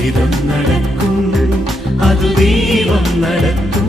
ജീവിതം നടക്കും. അത് ദൈവം നടത്തും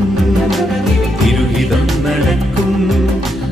തിരുഹിതം നടക്കും.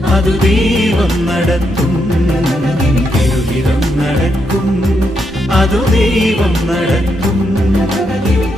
അത് ദൈവം നടത്തും. തിരുഹിതം നടക്കും. അത് ദൈവം നടത്തും.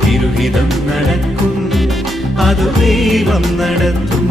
തിരുഹിതം നടക്കും. അത് ദൈവം നടത്തും.